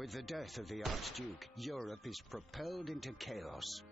With the death of the Archduke, Europe is propelled into chaos.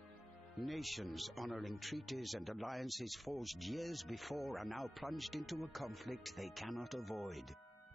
Nations honoring treaties and alliances forged years before are now plunged into a conflict they cannot avoid,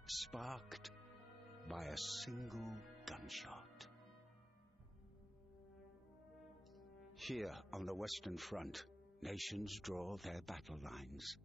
sparked by a single gunshot. Here on the Western Front, nations draw their battle lines.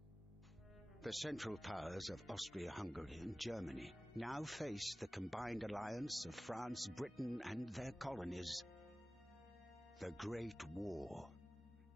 The Central Powers of Austria Hungary and Germany now face the combined alliance of France, Britain, and their colonies. The Great War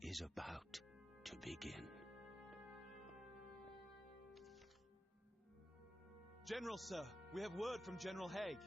is about to begin. General, sir, we have word from General Haig.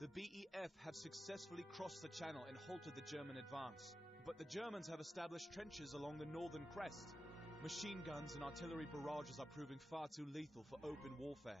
The BEF have successfully crossed the channel and halted the German advance, but the Germans have established trenches along the northern crest. Machine guns and artillery barrages are proving far too lethal for open warfare.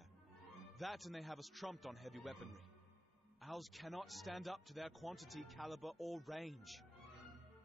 That and they have us trumped on heavy weaponry. Ours cannot stand up to their quantity, caliber, or range.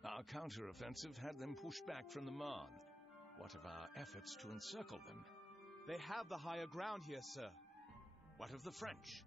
Our counteroffensive had them pushed back from the Marne. What of our efforts to encircle them? They have the higher ground here, sir. What of the French?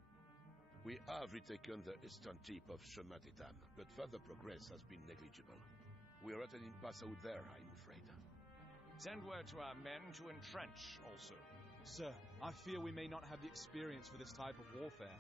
We have retaken the eastern tip of Chemin des Dames, but further progress has been negligible. We are at an impasse out there, I'm afraid. Send word to our men to entrench also. Sir, I fear we may not have the experience for this type of warfare.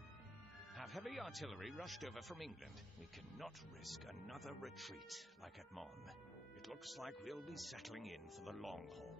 Have heavy artillery rushed over from England. We cannot risk another retreat like at Mons. It looks like we'll be settling in for the long haul.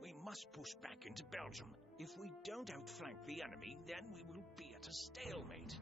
We must push back into Belgium. If we don't outflank the enemy, then we will be at a stalemate.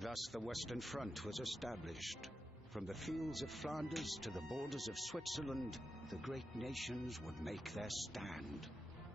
Thus the Western Front was established. From the fields of Flanders to the borders of Switzerland, the great nations would make their stand.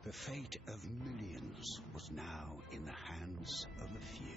The fate of millions was now in the hands of a few.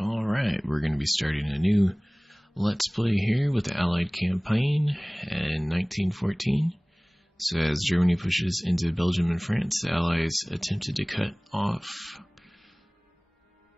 All right, we're going to be starting a new Let's Play here with the Allied campaign in 1914. So as Germany pushes into Belgium and France, the Allies attempted to cut off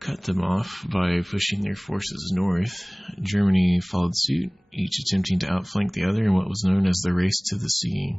cut them off by pushing their forces north. Germany followed suit, each attempting to outflank the other in what was known as the Race to the Sea.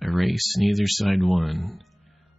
A race neither side won.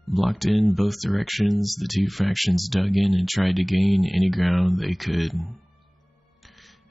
Blocked in both directions, the two factions dug in and tried to gain any ground they could.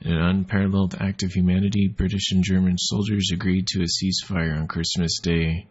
In an unparalleled act of humanity, British and German soldiers agreed to a ceasefire on Christmas Day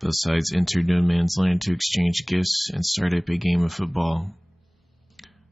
both sides entered no man's land to exchange gifts and start up a game of football.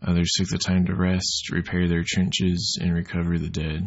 Others took the time to rest, repair their trenches, and recover the dead.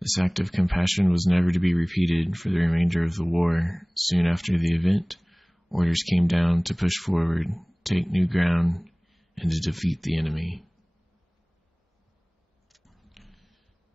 This act of compassion was never to be repeated for the remainder of the war. Soon after the event, orders came down to push forward, take new ground, and to defeat the enemy.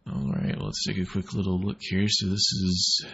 All right, let's take a quick little look here. So this is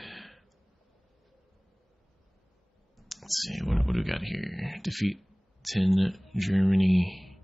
Let's see, what, what do we got here? Defeat 10 Germany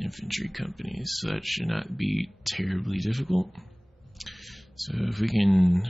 infantry companies. So that should not be terribly difficult. So if we can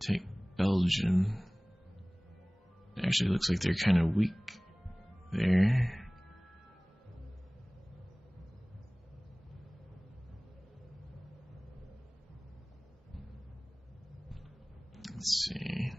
take Belgium, actually looks like they're kind of weak there. Let's see.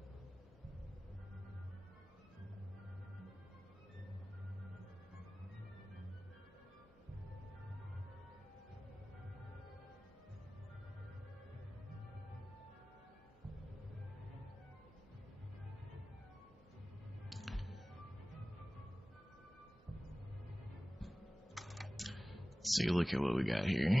Let's take a look at what we got here.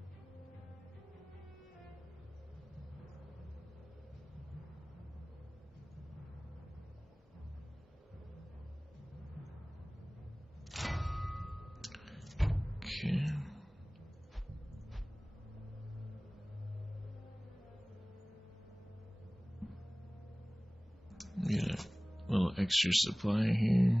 little extra supply here.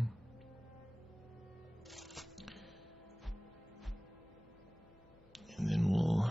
And then we'll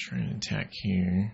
try and attack here.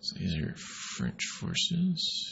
So these are French forces.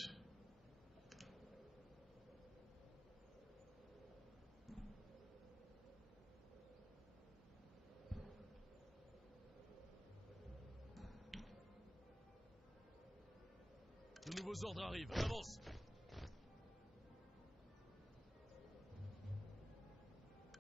vos ordres arrivent. On avance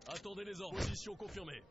Attendez les ordres. Position confirmée.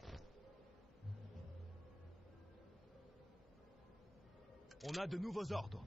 On a de nouveaux ordres.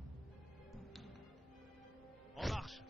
En marche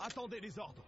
Attendez les ordres.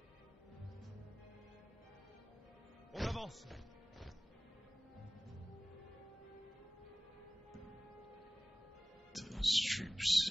On avance Troops.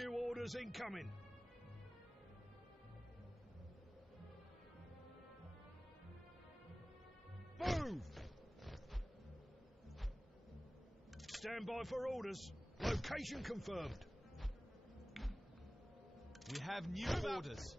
New orders incoming. Move! Stand by for orders. Location confirmed. We have new orders.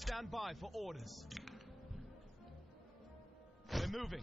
Stand by for orders. We're moving.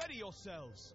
Ready yourselves.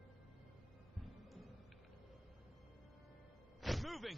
Moving.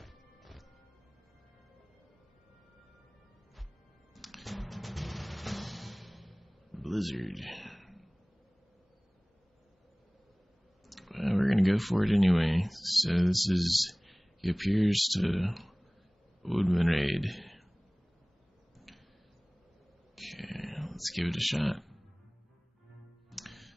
Blizzard. Well, we're gonna go for it anyway. So this is. It appears to Oudenaarde. Okay, let's give it a shot.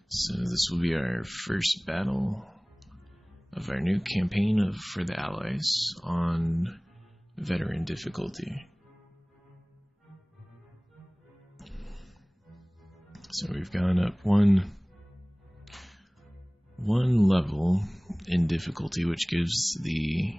So this will be our first battle of our new campaign of for the Allies on veteran difficulty. So we've gone up one one level in difficulty, which gives the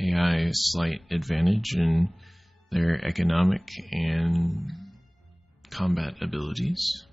AI slight advantage in their economic and combat abilities.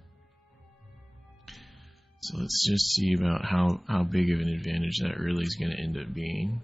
So let's just see about how, how big of an advantage that really is going to end up being.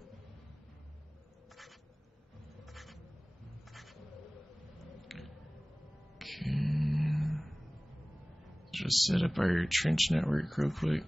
Okay. Just set up our trench network real quick.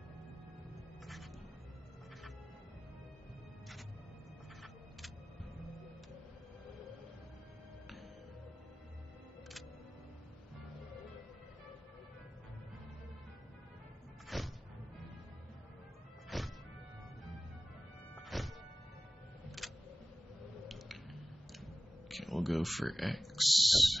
We'll go for X.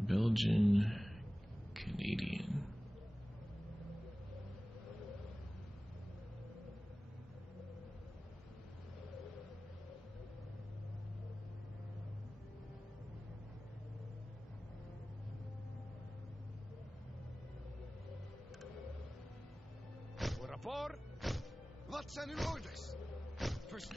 Belgian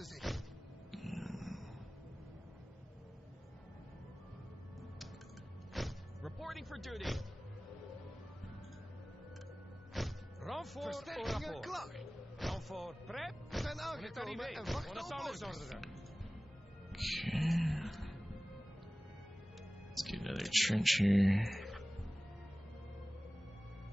is it? Reporting for duty. klaar. prep. Zijn aangekomen en wachten op orders. Let's get another trench here.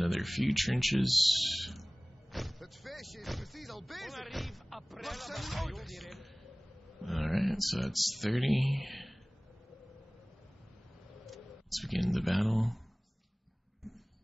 another few trenches. Alright, so that's 30. Let's begin the battle.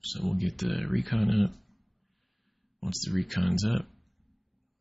So we'll get the recon up. Once the recon's up,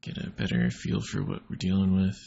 get a better feel for what we're dealing with.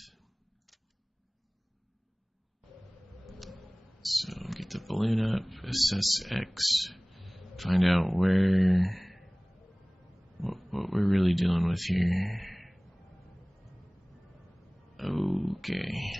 So get the balloon up, assess X find out where what, what we're really dealing with here. Okay.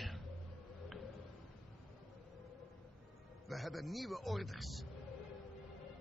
We hebben new orders.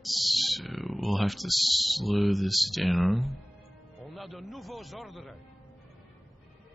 So we'll have to slow this down.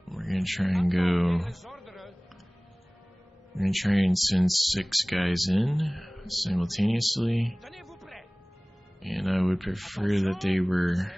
We're gonna try and go. We're gonna try and send six guys in simultaneously and I would prefer that they were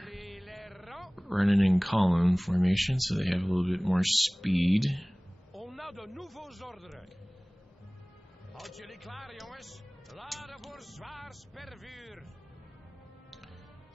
running in column formation so they have a little bit more speed.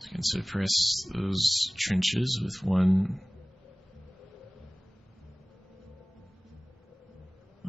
I can suppress those trenches with one.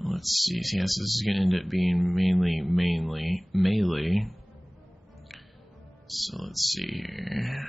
Let's see. Yes, this is going to end up being mainly, mainly melee. So let's see here.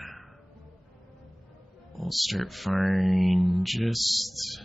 We'll start firing just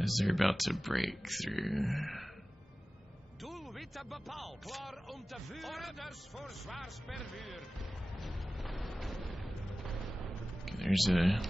as they're about to break through. Okay, there's a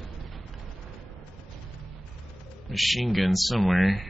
machine gun somewhere.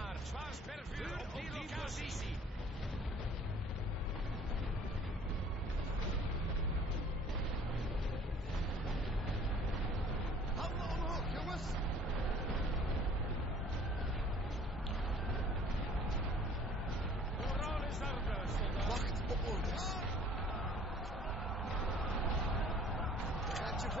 Lucifer,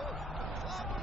laten we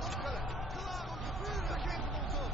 de klaar om vuren ons op.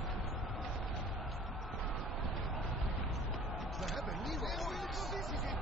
We hebben nieuwe posities in.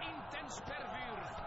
intens per vuur.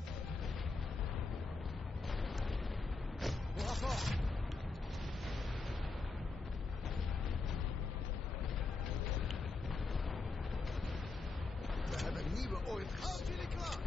We hebben nieuwe orders. Houd jullie klaar!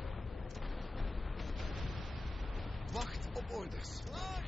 Wacht op orders. Klaar!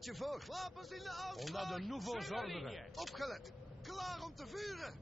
je voor. Wapens in de auto. Onder de nouveau orderen. Opgelet. Klaar om te vuren.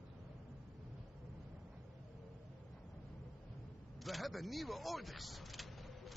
We hebben nieuwe orders.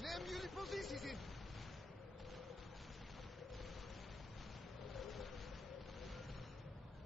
Neem jullie posities in.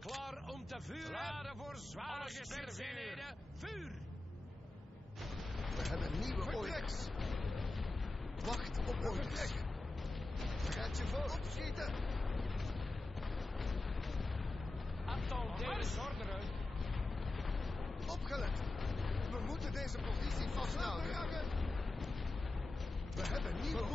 Klaar om te vuren. Klaar voor zware gestreden. Vuur. We hebben nieuwe orders.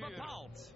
bepaald.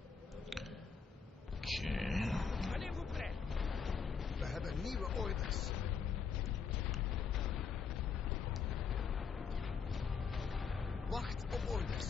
Oké. Okay. We hebben nieuwe orders. Wacht op orders.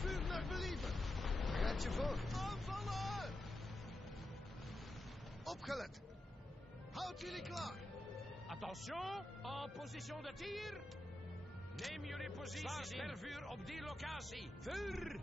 Vuur naar believen. Gaat je voor. Aanvallen! Opgelet. Houd jullie klaar. Attention, en position de tir. Neem jullie posities. vervuur op die locatie. Vuur.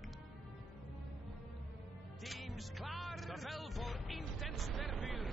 Teams klaar. Bevel voor intens vervuur.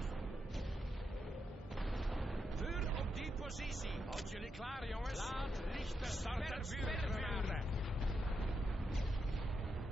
Vuur op die positie. Houd jullie klaar, jongens. Laat lichte starten. Vervuur.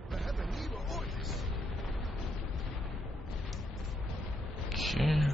We hebben nieuwe orders. Oké.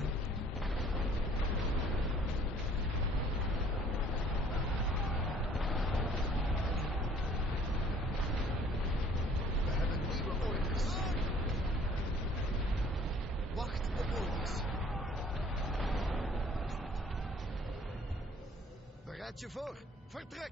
voor. Vertrek.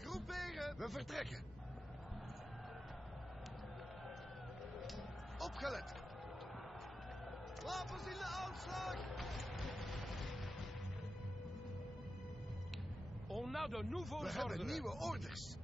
Groeperen. We vertrekken. Opgelet. Wapens in de aanslag. On naar nou de nouveau! We hebben nieuwe orders.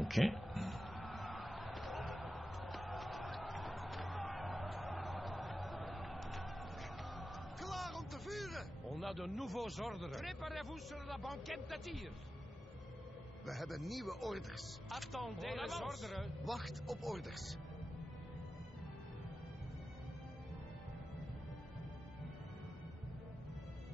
Oké. een nouveau ordre. Préparez-vous sur la banquette de We hebben nieuwe orders. Attendez les Wacht op orders.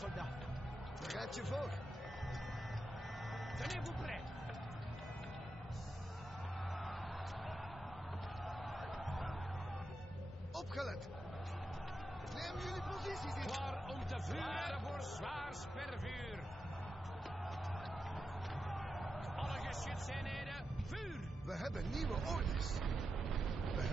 soda we got you folk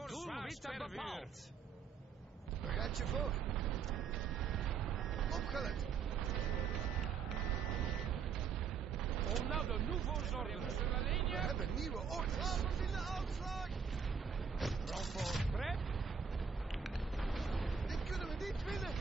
voor Doelwitten bepaald. gaan je voor. Opgelet. Om nou de nouveau zorgen. We hebben nieuwe orde. Wapens in de uitslag. Brandvoort prep. Dit kunnen we niet winnen.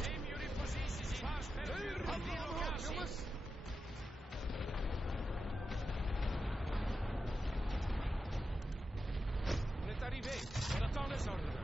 Neem jullie posities in. Zwaar spelen. Heur, Jongens. alles orden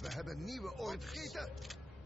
We hebben nieuwe oortgieten.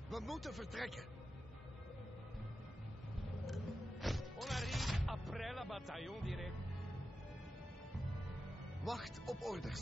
We moeten vertrekken. On arrive après la bataillon direct. Wacht op orders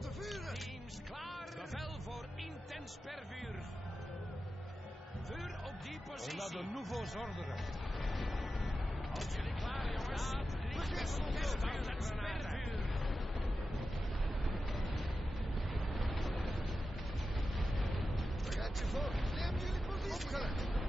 te vuren. Teams klaar. Bevel voor intens per vuur. Vuur op die positie. Laat de nouveau zorderen. als jullie klaar, jongens. Laat drie intens per vuur. je voor. Neem jullie positie.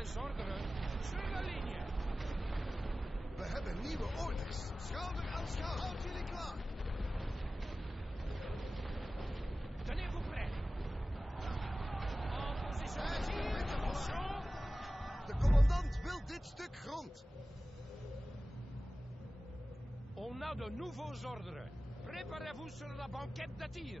de nouveaux ordres. Préparez-vous sur la banquette de tir.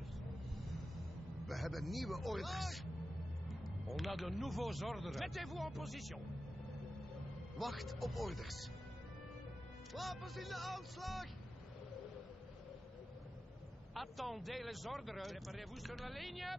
We hebben nieuwe orders. On a de nouveaux ordres. Mettez-vous en position. Wacht op orders. Wapens in de aanslag! Attendez les ordres. Préparez-vous sur la ligne.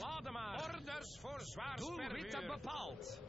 Laden maar. Orders voor zwaar Doelwitten bepaald.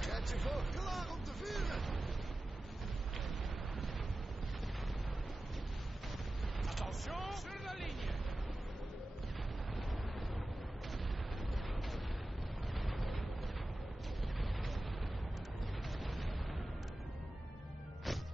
Kijk je voor, klaar om te vuren! Attention! Sur la ligne!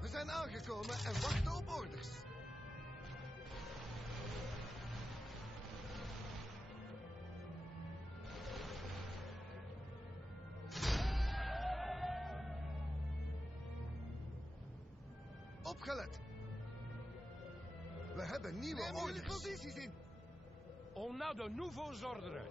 We zijn aangekomen en opgelet. We hebben nieuwe nee, orders. condities in. On nou a de nouveaux ordres.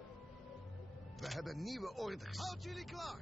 We hebben nieuwe orders. Houd jullie klaar.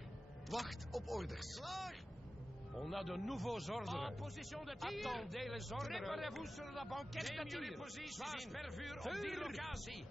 Wacht op orders. Klaar. On nou a de nouveaux ordres. En ah, position de tir. Attendez les ordres. Préparez-vous sur la banquette Neem de tir. jullie posities per vuur op die locatie.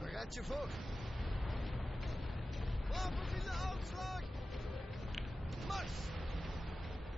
Bereid je voor.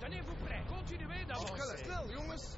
tenez-vous voor. Continuez d'avancer. snel, jongens.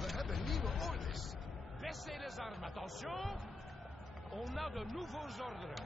We hebben nieuwe orders. Baissez les armes, attention. On a de nouveaux ordres.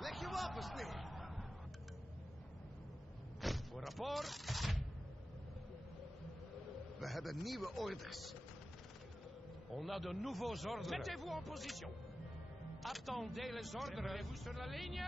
Leg je wapens neer. Voor rapport. We hebben nieuwe orders. On a de nouveaux ordres. Mettez-vous en position. Attendez les ordres. vous sur la ligne.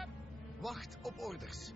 Wacht op orders.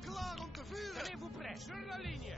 Klaar om te vuren. Tenez-vous prêt. Sur la ligne.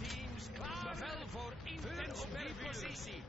Teams klaar. Bevel voor intens op die positie.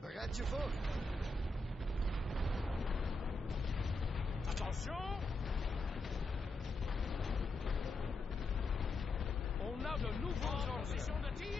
Bereid je voor. Attention. On a de nouveaux ordres. position de team.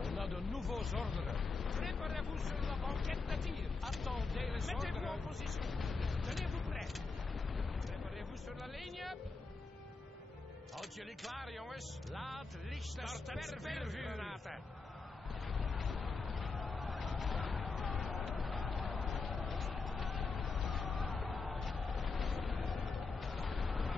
On a de nouveaux ordres. Préparez-vous sur la banquette de tir. Attendez les Mettez-vous en position. Tenez-vous prêt. Préparez-vous sur la ligne. Houd jullie klaar, jongens. Laat licht de laten.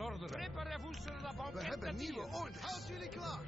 alles ordenen. Preparez-vous sur la banquette. We hebben nieuwe orders. Houd jullie klaar.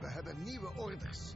We hebben nieuwe orders.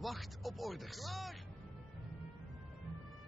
Wacht op orders. Klaar!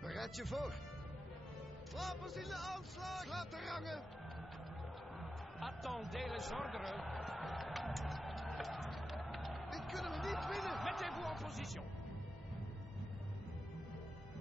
Bereid je voor. Wapens in de aanslag. Laat de rangen. Attendez les ordres. Dit kunnen we niet winnen. Mettez-vous en position.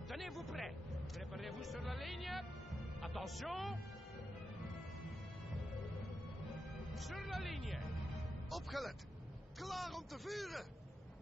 Tenez-vous prêt. Préparez-vous sur la ligne. Attention. Sur la ligne. Opgelet. Klaar om te vuren.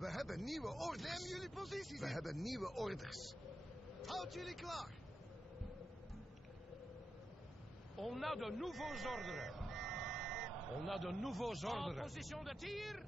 We hebben nieuwe orders. Neem jullie posities We hebben nieuwe orders. Houd jullie klaar. On nou a de nouveaux ordres. On nou a de nouveaux ordres. En position de tir.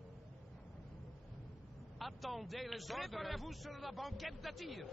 Attendez les ordres. Préparez-vous sur la banquette de tir.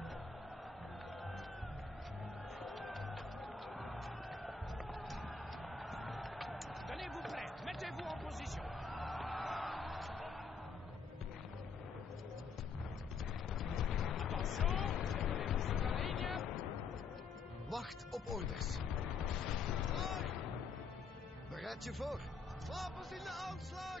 Bereid je voor. Wapens in de aanslag.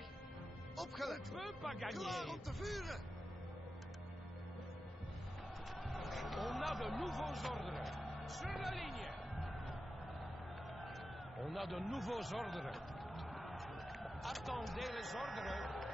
Opgelet. Klaar om te vuren. On a de nouveaux ordres. Sur la On a de nouveaux ordres. Attendez les ordres.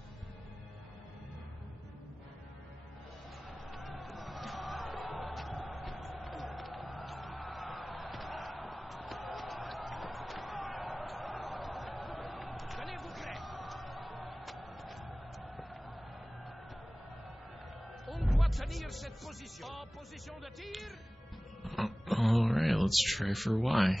Alright, let's try for Y.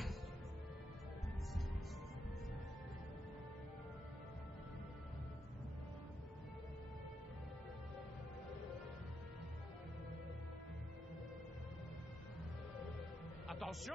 Attention!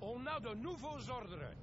On a de nouveaux ordres.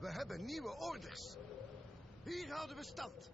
We hebben nieuwe orders. Hier houden we stand.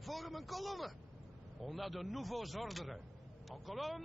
Vorm een kolonne. Onder de nouveau Zorderen. Een kolom.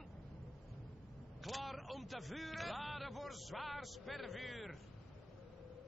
Klaar om te vuren. Laden voor zwaar spervuur.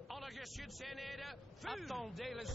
Alle geschutseenheden, vuur. Attendez les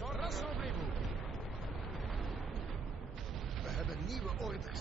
We hebben nieuwe orders.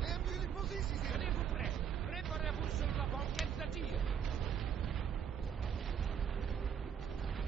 Neem jullie posities in. Meneer Voeprecht, préparez-vous sur la banquette de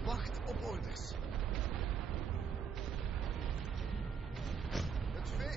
Wacht op orders.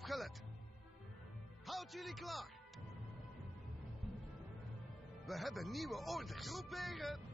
opgelet. Houd jullie klaar. We hebben nieuwe orders. Groeperen.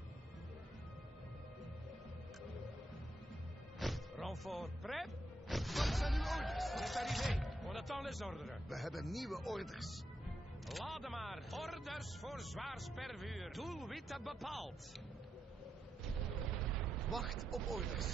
voor prep. Wat zijn uw orders? Dit is arrivé. On attend les ordres. We hebben nieuwe orders. Laden maar. Orders voor zwaar per vuur. Doelwitte bepaald. Wacht op orders.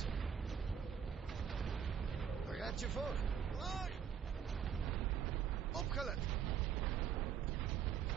Bereid je voor. Klaar. Opgelet!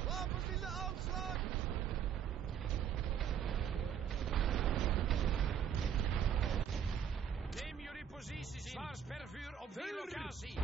Wapens in de aanslag! Neem jullie posities in. per vuur op die locatie.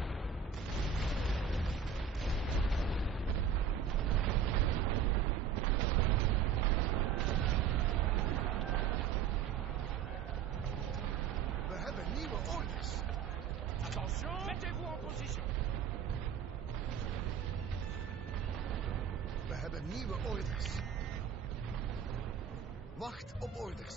Wacht op orders.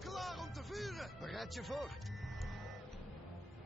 Klaar om te vuren. Bereid je voor.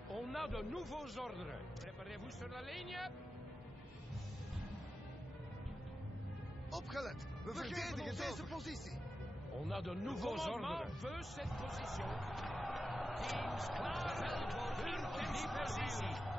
On nou a de nouveaux ordres. Préparez-vous sur la ligne. Opgelet. We, We verdedigen deze over. positie. On nou a de nouveaux ordres. veut cette position. Teams klaar voor hun positie.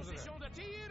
Position de tir.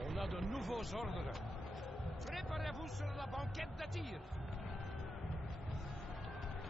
On a de nouveaux ordres. Préparez-vous sur la banquette de tir.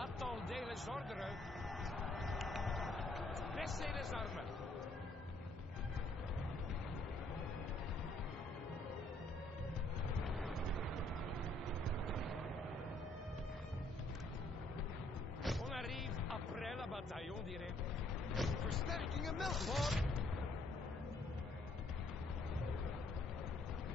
Attendez les ordres. Laissez les armes.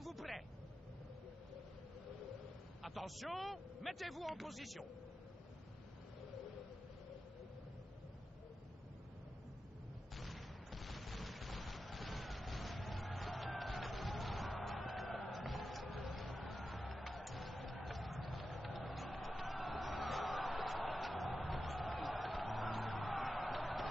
vous prêt. Attention, mettez-vous en position.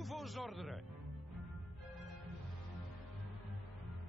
Nouveau ordres.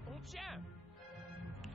Oh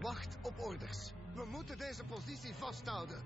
Wacht op orders. We moeten deze positie vasthouden.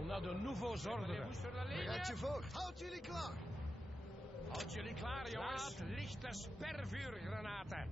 On de nouveau ordres. Gaat je voor. Houd jullie klaar. Houd jullie klaar, jongens. Laat lichte spervuurgranaten.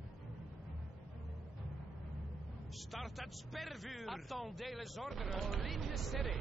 Start het spervuur. Attendez les ordres. En ligne serrée.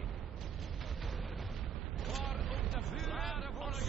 Klaar om te vuren voor een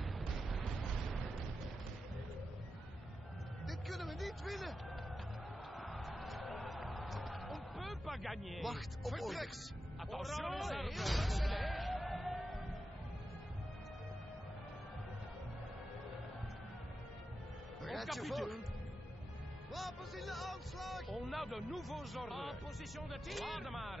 Wapens in de aanslag. On nou de nouveau zorgen. En ah, position de team Waarde maar.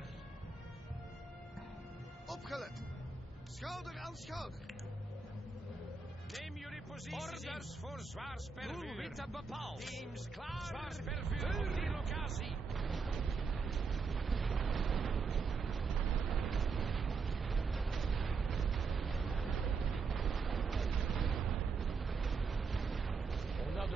Opgelet. Schouder aan schouder. Neem jullie positie. Orders voor zwaar spervuur. Doelwitten bepaald. Teams klaar. Zwaar spervuur op die locatie.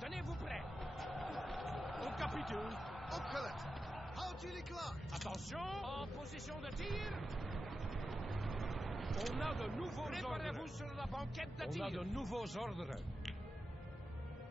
Tenez-vous prêt. Au capitule. Au colette. How Julie Clark. Attention. En position de tir. On a de nouveaux ordres. Préparez-vous sur la banquette de On tir. On a de nouveaux ordres.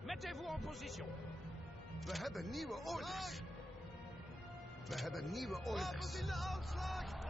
Mettez-vous en position. We hebben nieuwe orders. We hebben nieuwe orders. Wapens in de aanslag.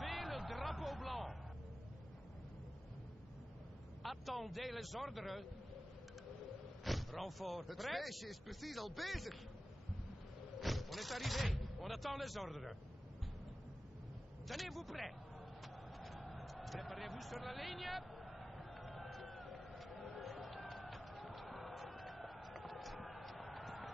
Vele le drapeau blanc. Attendez les ordres. Renfort. Het Prêt? is precies al bezig. On est arrivé. On attend les ordres. Tenez-vous prêt. Préparez-vous sur la ligne.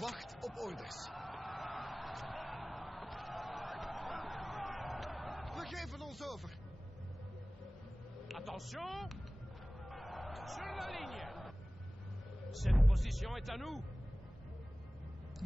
Wacht op orders. ons over. Attention! Sur la ligne! Cette position est à nous!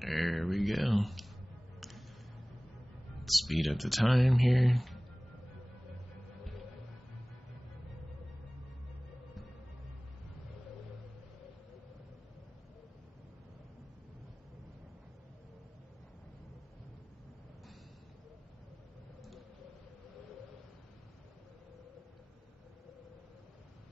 There we go. Speed up the time here.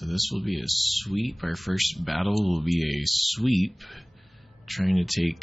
So this will be a sweep. Our first battle will be a sweep. Trying to take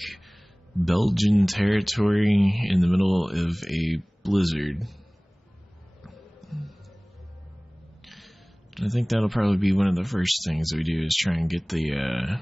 Belgian territory in the middle of a blizzard. I think that'll probably be one of the first things we do is try and get the uh,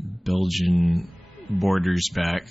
Belgian borders back.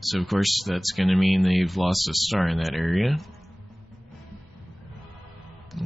So, of course, that's going to mean they've lost a star in that area.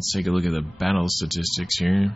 Let's take a look at the battle statistics here.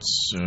So,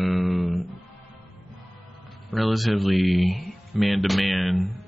relatively man to man,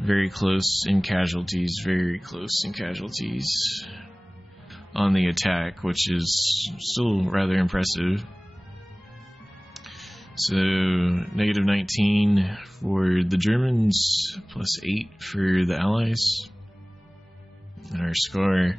very close in casualties, very close in casualties on the attack, which is still rather impressive. So negative 19 for the Germans, plus 8 for the Allies. And our score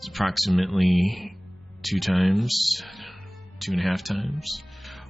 is approximately two times, two and a half times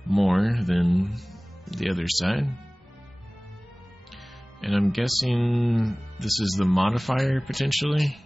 more than the other side. And I'm guessing this is the modifier potentially.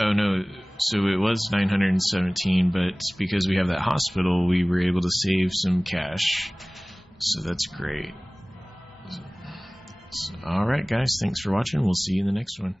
Oh no, so it was 917 but because we have that hospital we were able to save some cash so that's great so, all right guys thanks for watching we'll see you in the next one